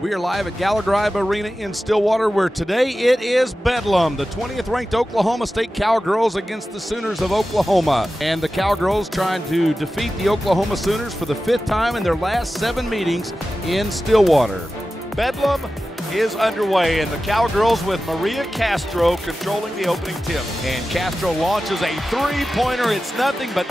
We are live at Gallagher Arena in Stillwater, where today it is Bedlam, the 20th ranked Oklahoma State Cowgirls against the Sooners of Oklahoma. And the Cowgirls trying to defeat the Oklahoma Sooners for the fifth time in their last seven meetings in Stillwater. Bedlam is underway, and the Cowgirls with Maria Castro controlling the opening tip. And Castro launches a three-pointer. It's nothing but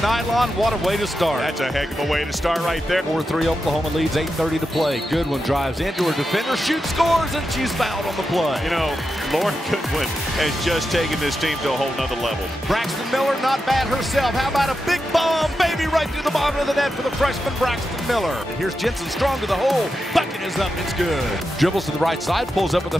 nylon. What a way to start. That's a heck of a way to start right there. 4-3 Oklahoma leads 8.30 to play. Goodwin drives into her defender, shoots, scores, and she's fouled on the play. You know, Loryn Goodwin has just taken this team to a whole nother level. Braxtin Miller not bad herself. How about a big bomb, right through the bottom of the net for the freshman Braxtin Miller. Here's Jensen strong to the hole. Bucket is up. It's good. Dribbles to the right side, pulls up with a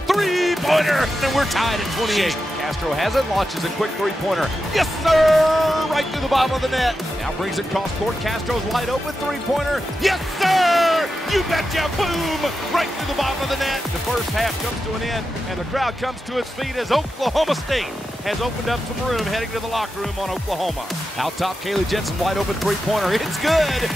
three-pointer, and we're tied at 28. Castro has it, launches a quick three-pointer. Yes, sir! Right through the bottom of the net. Now brings it cross court. Castro's wide open three-pointer. Yes, sir! You betcha! Boom! Right through the bottom of the net. The first half comes to an end, and the crowd comes to its feet as Oklahoma State has opened up some room heading to the locker room on Oklahoma. Out top, Kaylee Jensen, wide open three-pointer. It's good!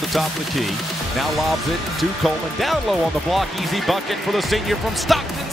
The top of the key. Now lobs it to Coleman. Down low on the block. Easy bucket for the senior from Stockton,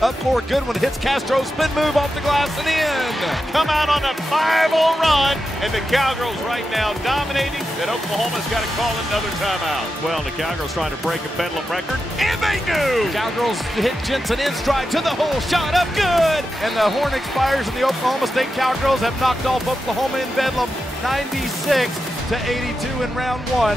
Up for Goodwin. Hits Castro. Spin move off the glass and in. Come out on a 5-0 run, and the Cowgirls right now dominating. And Oklahoma's got to call another timeout. Well, the Cowgirls trying to break a Bedlam record, and they do! Cowgirls hit Jensen in stride to the hole. Shot up good. And the horn expires, and the Oklahoma State Cowgirls have knocked off Oklahoma in Bedlam 96 to 82 in round one.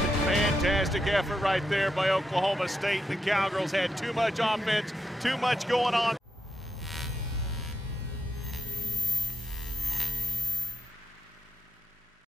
Fantastic effort right there by Oklahoma State. The Cowgirls had too much offense, too much going on.